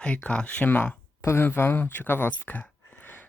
Hejka, siema. Powiem wam ciekawostkę.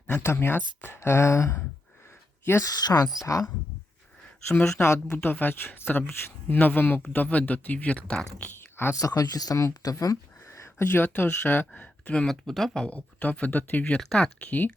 Natomiast e, jest szansa, że można odbudować, zrobić nową obudowę do tej wiertarki. A co chodzi z tą obudową? Chodzi o to, że gdybym odbudował obudowę do tej wiertarki,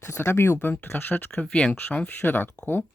to zrobiłbym troszeczkę większą w środku.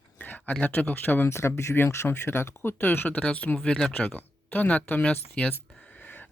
A dlaczego chciałbym zrobić większą w środku? To już od razu mówię dlaczego. To natomiast jest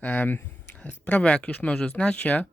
em, sprawa, jak już może znacie.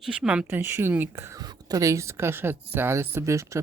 Dziś mam ten silnik w którejś kaszetce, ale sobie jeszcze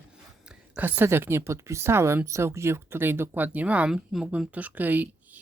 kasetek nie podpisałem, co gdzie, w której dokładnie mam. Mógłbym troszkę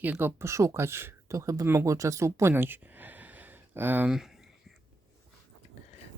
jego poszukać. Trochę by mogło czasu upłynąć. Em,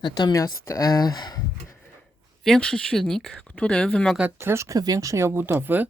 natomiast e, większy silnik, który wymaga troszkę większej obudowy,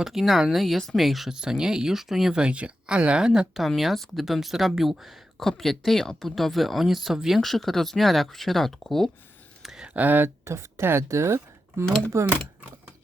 oryginalny jest mniejszy, co nie? I już tu nie wejdzie. Ale natomiast, gdybym zrobił kopię tej obudowy o nieco większych rozmiarach w środku, e, to wtedy mógłbym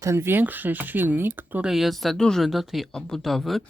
ten większy silnik, który jest za duży do tej obudowy,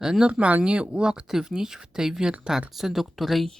e, normalnie uaktywnić w tej wiertarce, do której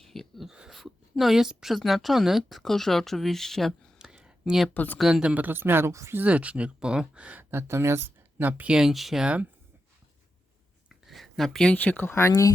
no, jest przeznaczony, tylko że oczywiście nie pod względem rozmiarów fizycznych, bo natomiast napięcie napięcie kochani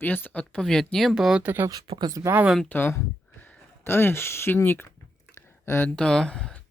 jest odpowiednie, bo tak jak już pokazywałem to to jest silnik e, do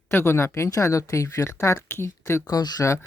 tego napięcia, do tej wiertarki, tylko że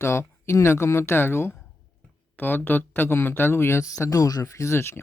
do innego modelu, bo do tego modelu jest za duży fizycznie.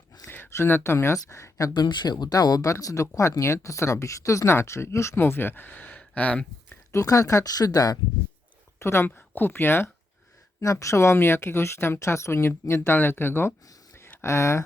Że natomiast jakby mi się udało bardzo dokładnie to zrobić, to znaczy, już mówię, e, drukarka 3D, którą kupię na przełomie jakiegoś tam czasu nie, niedalekiego, e,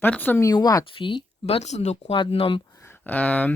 bardzo mi ułatwi bardzo dokładną, e,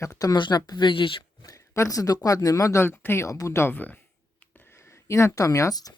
jak to można powiedzieć, bardzo dokładny model tej obudowy. I natomiast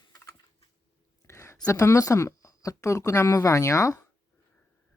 za pomocą odprogramowania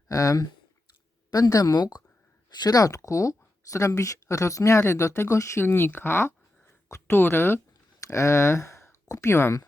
em, będę mógł w środku zrobić rozmiary do tego silnika, który e, kupiłem.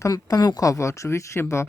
Pom- pomyłkowo oczywiście, bo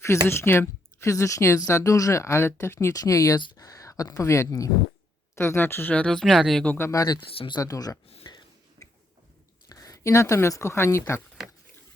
fizycznie, fizycznie jest za duży, ale technicznie jest odpowiedni. To znaczy, że rozmiary jego gabaryty są za duże. I natomiast, kochani, tak,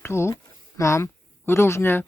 tu mam różne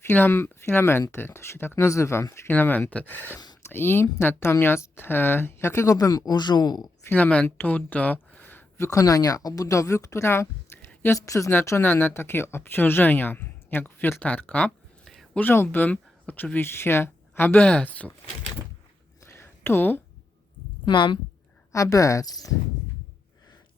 filam, filamenty, to się tak nazywa, filamenty. I natomiast, e, jakiego bym użył filamentu do wykonania obudowy, która jest przeznaczona na takie obciążenia, jak wiertarka, użyłbym oczywiście ABS-u. Tu mam ABS.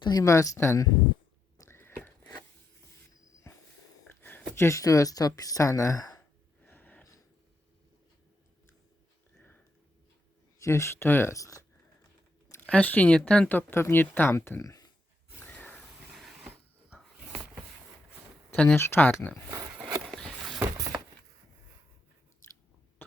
To chyba jest ten. Gdzieś tu jest to opisane. Gdzieś to jest. A jeśli nie ten, to pewnie tamten. Ten jest czarny.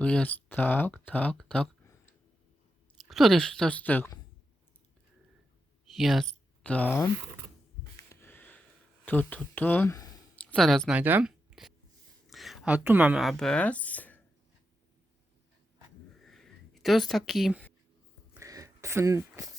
Tu jest tak, tak, tak. Któryś to z tych jest to. Tu, tu, tu. Zaraz znajdę. A tu mamy ABS. I to jest taki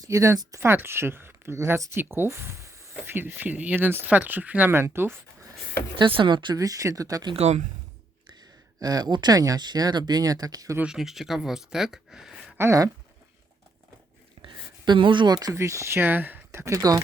jeden z twardszych plastików. Jeden z twardszych filamentów. Te są oczywiście do takiego uczenia się, robienia takich różnych ciekawostek, ale bym użył oczywiście takiego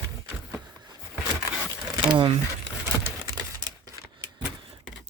um,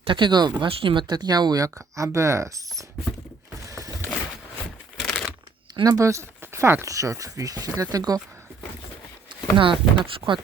takiego właśnie materiału jak ABS. No bo jest twardszy oczywiście, dlatego na, na przykład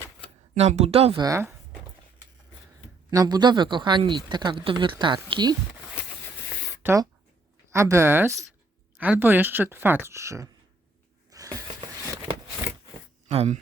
na budowę na budowę, kochani, tak jak do wiertarki, to ABS albo jeszcze twardszy. Um.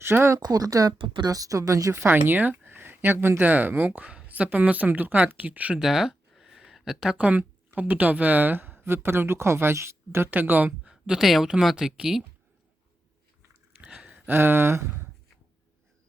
Że kurde, po prostu będzie fajnie, jak będę mógł za pomocą drukarki 3D taką obudowę wyprodukować do tego, do tej automatyki. E,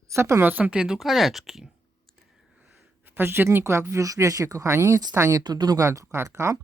za pomocą tej drukareczki. W październiku, jak już wiecie, kochani, stanie tu druga drukarka.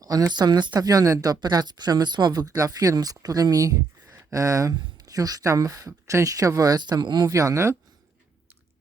one są nastawione do prac przemysłowych dla firm, z którymi e, już tam częściowo jestem umówiony.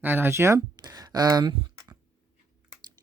Na razie. Em,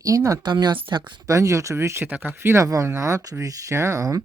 I natomiast jak będzie oczywiście taka chwila wolna, oczywiście, o,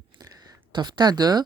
to wtedy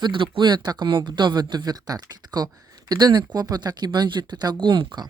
wydrukuję taką obudowę do wiertarki. Tylko jedyny kłopot taki będzie to ta gumka.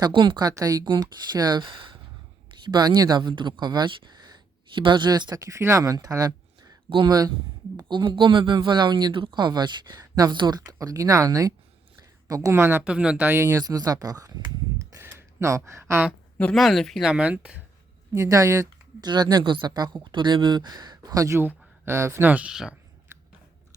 Ta gumka, tej gumki się w- chyba nie da wydrukować. Chyba, że jest taki filament, ale gumy, gum, gumy bym wolał nie drukować na wzór oryginalny, bo guma na pewno daje niezły zapach. No, a normalny filament nie daje żadnego zapachu, który by wchodził e, w nozdrza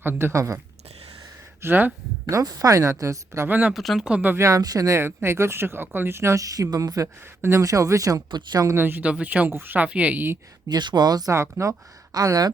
oddechowe. Że, no fajna to jest sprawa. Na początku obawiałem się naj, najgorszych okoliczności, bo mówię, będę musiał wyciąg podciągnąć do wyciągu w szafie i gdzie szło za okno, ale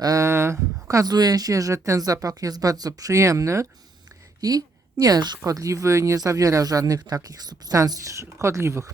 e, okazuje się, że ten zapach jest bardzo przyjemny i nie szkodliwy, nie zawiera żadnych takich substancji szkodliwych.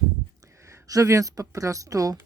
Że więc po prostu,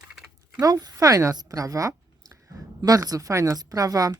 no fajna sprawa, bardzo fajna sprawa.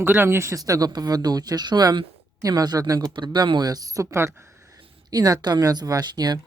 Ogromnie się z tego powodu ucieszyłem. Nie ma żadnego problemu, jest super. I natomiast właśnie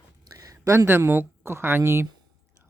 będę mógł, kochani,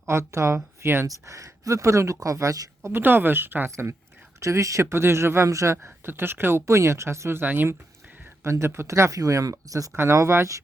oto więc wyprodukować obudowę z czasem. Oczywiście podejrzewam, że to troszkę upłynie czasu, zanim będę potrafił ją zeskanować,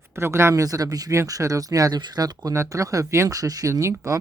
w programie zrobić większe rozmiary w środku na trochę większy silnik, bo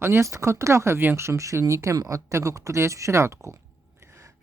on jest tylko trochę większym silnikiem od tego, który jest w środku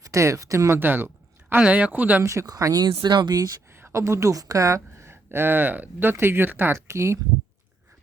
w, w tym modelu. Ale jak uda mi się, kochani, zrobić obudówkę e, do tej wiertarki,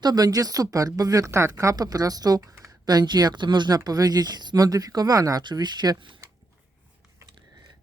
to będzie super, bo wiertarka po prostu będzie, jak to można powiedzieć, zmodyfikowana. Oczywiście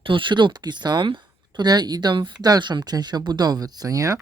tu śrubki są, które idą w dalszą część obudowy, co nie?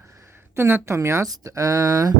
To natomiast e,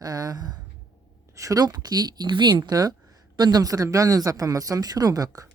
e, śrubki i gwinty będą zrobione za pomocą śrubek.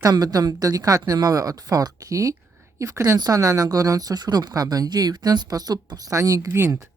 Tam będą delikatne małe otworki i wkręcona na gorąco śrubka będzie i w ten sposób powstanie gwint.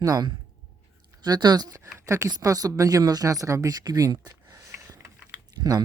No, że to jest w taki sposób będzie można zrobić gwint. No.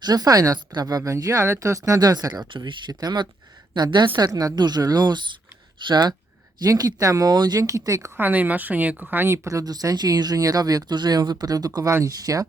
Że fajna sprawa będzie, ale to jest na deser oczywiście temat. Na deser, na duży luz, że dzięki temu, dzięki tej kochanej maszynie, kochani producenci inżynierowie, którzy ją wyprodukowaliście,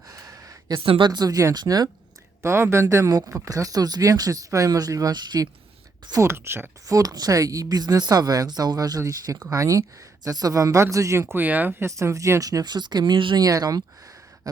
jestem bardzo wdzięczny, bo będę mógł po prostu zwiększyć swoje możliwości twórcze, twórcze i biznesowe, jak zauważyliście, kochani. Za co Wam bardzo dziękuję. Jestem wdzięczny wszystkim inżynierom,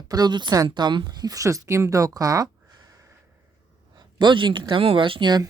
producentom i wszystkim dookoła, bo dzięki temu właśnie,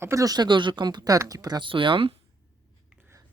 oprócz tego, że komputerki pracują,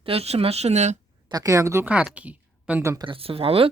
to jeszcze maszyny takie jak drukarki będą pracowały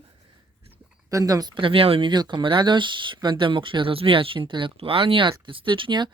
będą sprawiały mi wielką radość, będę mógł się rozwijać intelektualnie, artystycznie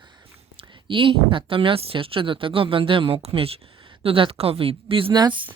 i natomiast jeszcze do tego będę mógł mieć dodatkowy biznes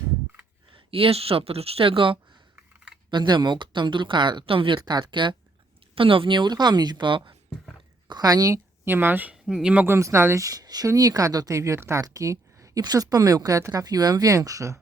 i jeszcze oprócz tego będę mógł tą, druka, tą wiertarkę ponownie uruchomić, bo kochani, nie, ma, nie mogłem znaleźć silnika do tej wiertarki i przez pomyłkę trafiłem większy.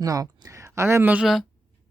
No, ale może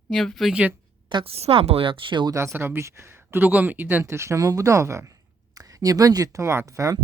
nie wyjdzie tak słabo, jak się uda zrobić drugą identyczną obudowę. Nie będzie to łatwe.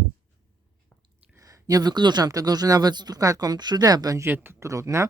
Nie wykluczam tego, że nawet z drukarką 3D będzie to trudne,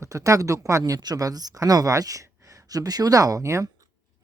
bo to tak dokładnie trzeba zeskanować, żeby się udało, nie?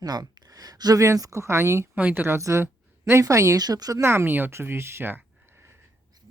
No. Że więc, kochani, moi drodzy, najfajniejsze przed nami oczywiście.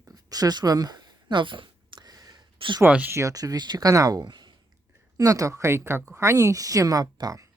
W przyszłym, no, w przyszłości oczywiście kanału. No to hejka, kochani, siema, pa.